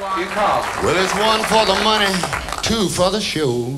You call. Well, it's one for the money, two for the show,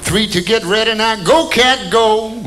three to get ready. Now go, cat, go.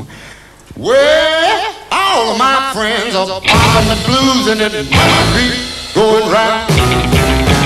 Well, all of my friends are bopping the blues and it must be going round.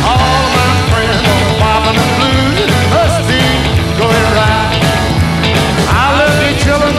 All of my friends are bopping the blues and it must be going round. I love you, children,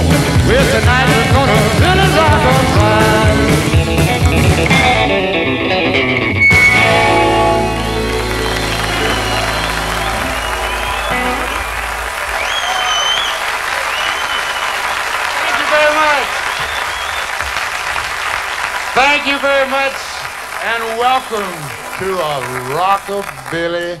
welcome to a rockabilly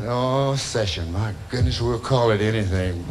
oh, session. My goodness, we'll call it anything.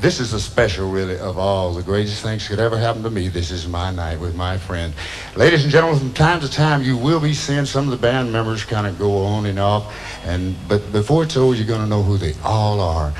This is a special, really, of all. The greatest things could ever happen to me. This is my night with my friend. Ladies and gentlemen, from time to time, you will be seeing some of the band members kind of go on and off. And but before it's over, you're going to know who they all are.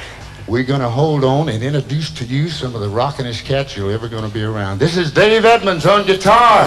We're going to hold on and introduce to you some of the rockinest cats you're ever going to be around. This is Dave Edmunds on guitar.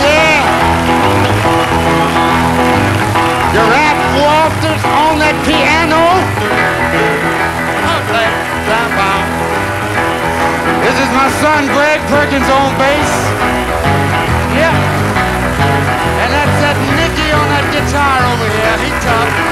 Yeah! Geraint Watkins on that piano. Okay. This is my son Greg Perkins on bass. Yeah. And that's that Nicky on that guitar over here. He tough.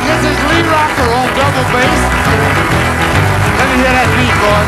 And this is Lee Rocker on double bass. Let me hear that beat, boy.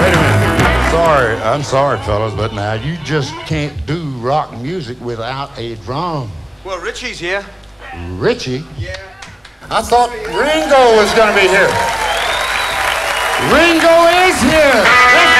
Wait a minute. Sorry, I'm sorry, fellas, but now you just can't do rock music without a drum. Well, Richie's here. Richie? Yeah. I thought Ringo was going to be here. Ringo is here.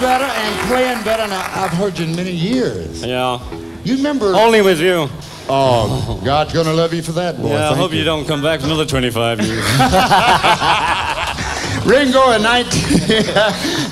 Better and playing better than I've heard you in many years. Yeah. You remember? Only with you. Oh, God's gonna love you for that, boy. Yeah, I Thank hope you don't come back for another 25 years. Ringo in 19,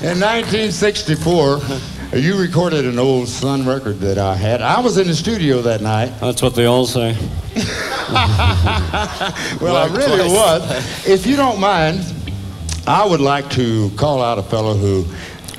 in 1964, you recorded an old Sun record that I had. I was in the studio that night. That's what they all say. Well, I really was. If you don't mind, I would like to call out a fellow who,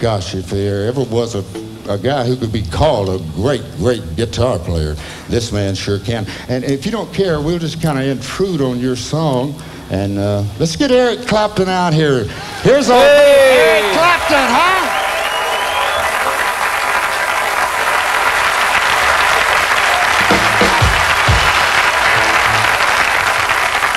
gosh, if there ever was a a guy who could be called a great, great guitar player. This man sure can. And if you don't care, we'll just kind of intrude on your song. And uh, let's get Eric Clapton out here. Here's a hey. Eric Clapton. Hi.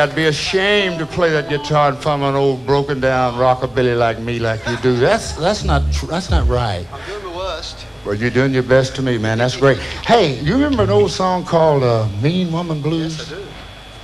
I'd be ashamed to play that guitar in front of an old broken down rockabilly like me, like you do. That's that's not tr- that's not right. I'm doing the worst. Well, you're doing your best to me, man. That's great. Hey, you remember an old song called uh, "Mean Woman Blues"? Yes, I do.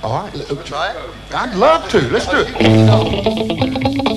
All right, try it. I'd love to. Let's do it. Oh,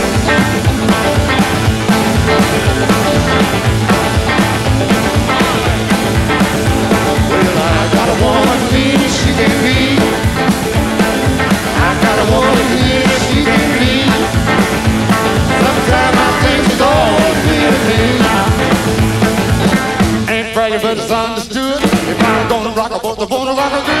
Father,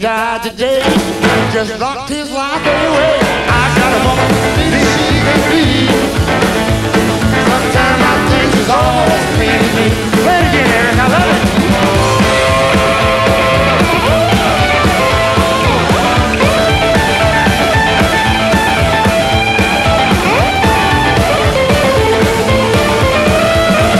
God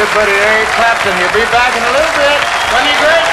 good buddy Eric Clapton. He'll be back in a little bit. Wasn't he great?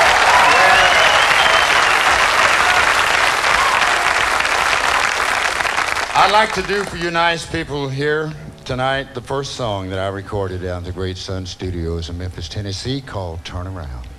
I'd like to do for you nice people here tonight the first song that I recorded down at the Great Sun Studios in Memphis, Tennessee called Turn Around.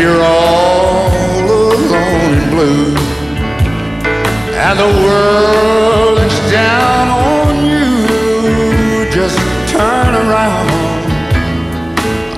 You're all alone and blue. And the world looks down on you. Just turn around.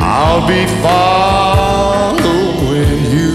I'll be following you.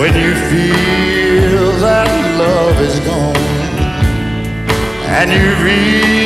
When you feel that love is gone and you realize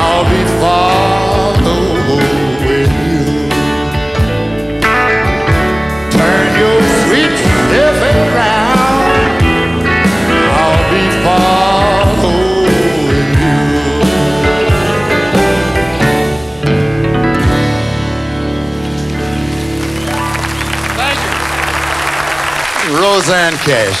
Rosanne Cash.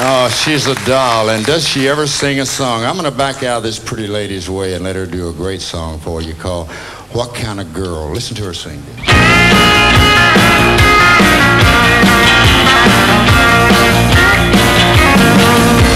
Oh, she's a doll. And does she ever sing a song? I'm going to back out of this pretty lady's way and let her do a great song for you called What Kind of Girl? Listen to her sing.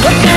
What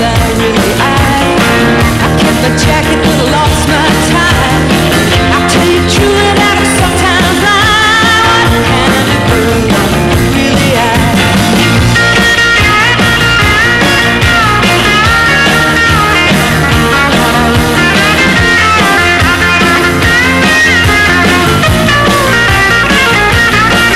that I really I I kept my jacket but I lost my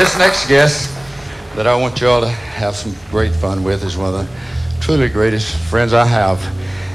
This next guest that I want you all to have some great fun with is one of the truly greatest friends I have.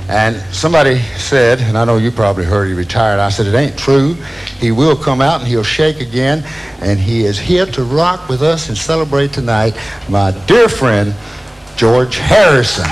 And somebody said, and I know you probably heard he retired, I said, it ain't true. He will come out and he'll shake again. And he is here to rock with us and celebrate tonight my dear friend, George Harrison.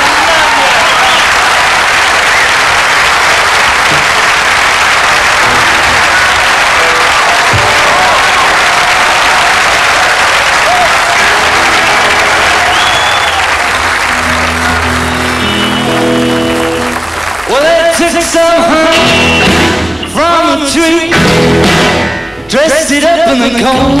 The cold.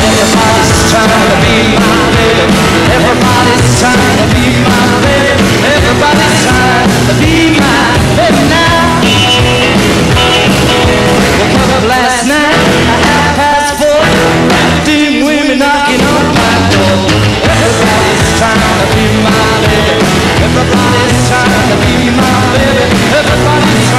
Everybody's trying to be my baby. Everybody's trying to be my baby. Everybody's trying to be my baby now.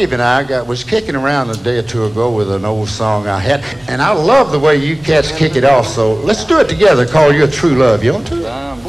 Dave and I got was kicking around a day or two ago with an old song I had, and I love the way you cats kick it off. So let's do it together. Call your true love. You want to?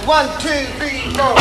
One, two, three, four.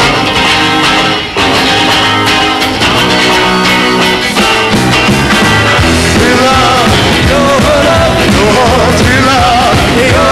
Well,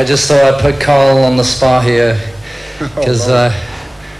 I just thought I'd put Carl on the spot here because uh,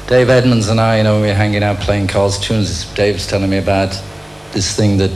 Dave Edmunds and I, you know, we were hanging out playing Carl's tunes. Dave's telling me about this thing that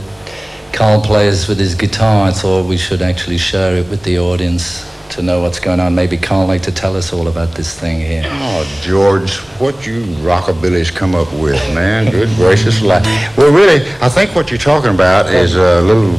Carl plays with his guitar. I thought we should actually share it with the audience to know what's going on. Maybe Carl like to tell us all about this thing here. Oh, George, what you rockabilly's come up with, man. Good gracious life. Well, really, I think what you're talking about is a little,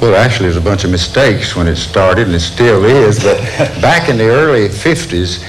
well, actually, there's a bunch of mistakes when it started, and it still is, but back in the early 50s,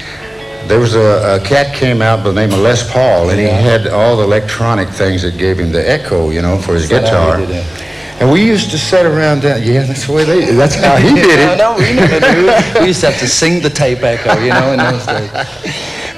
there was a, a cat came out by the name of Les Paul, and he had all the electronic things that gave him the echo, you know, for his that how guitar. he did it? And we used to sit around down, yeah, that's the way they, that's how he did it. No, no, we never knew. We used to have to sing the tape echo, you know, in those days.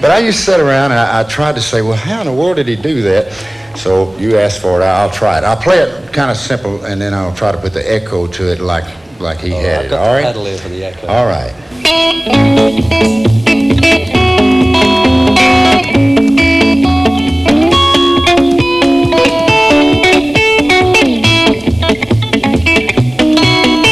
But I used to sit around and I, I tried to say, well, how in the world did he do that? So you asked for it, I'll try it. I'll play it kind of simple and then I'll try to put the echo to it like like he had I've it. All right? pedal here for the echo. All right.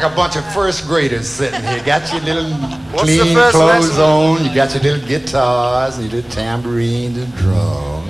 Like a bunch of first graders sitting here. Got your little What's clean clothes lesson? on. You got your little guitars and your little tambourines and drums.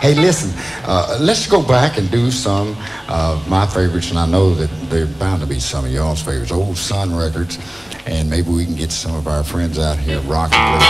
Hey, listen, uh, let's go back and do some of my favorites, and I know that they're bound to be some of y'all's favorites, old Sun records, and maybe we can get some of our friends out here rocking a little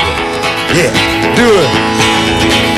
bit. Yeah, do it.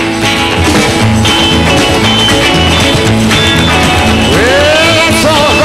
Well, that's all.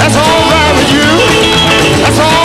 That's all right with you. That's all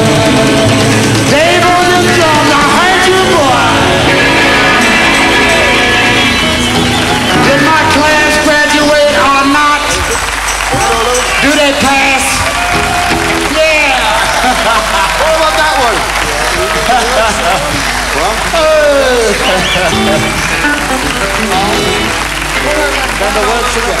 than the words to them.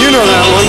You know that one.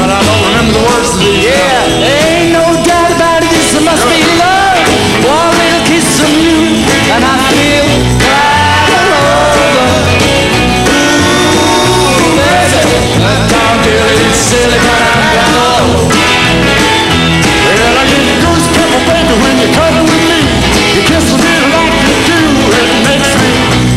But I don't remember the words to these. Yeah, ain't no doubt about it. This must be love. One little kiss from you, and I feel.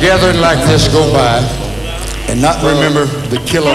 gathering like this go by and not remember the killer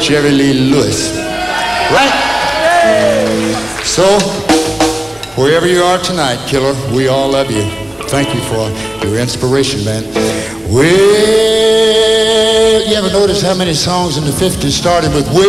Jerry Lee Lewis. Right? So, wherever you are tonight, killer, we all love you. Thank you for your inspiration, man. Well, you ever notice how many songs in the 50s started with well?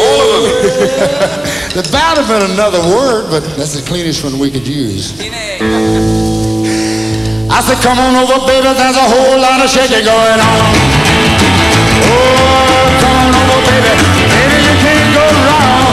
All of them. that would have been another word, but that's the cleanest one we could use. I said, come on over, baby, there's a whole lot of shaking going on. Oh, come on over, baby, baby, you can't go wrong.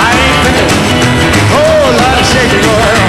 I ain't whole lot of shaking going on.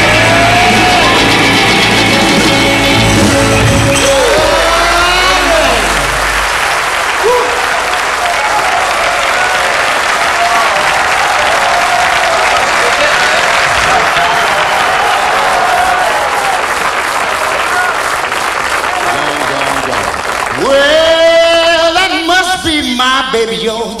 Baby, yours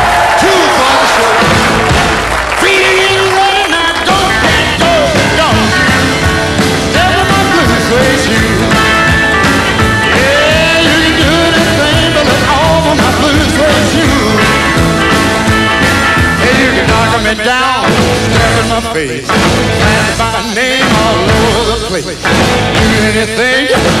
place. Do anything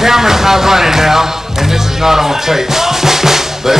camera's not running now, and this is not on tape. But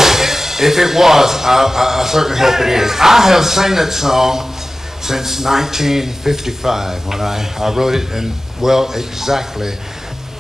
if it was, I, I, I certainly hope it is. I have sang that song since 1955 when I, I wrote it, and well, exactly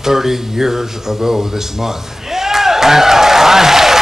30 years ago this month. And I,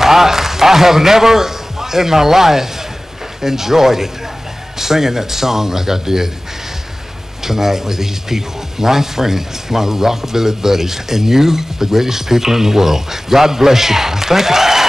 I, I have never in my life enjoyed it, singing that song like I did tonight with these people, my friends, my rockabilly buddies, and you, the greatest people in the world. God bless you. Thank you.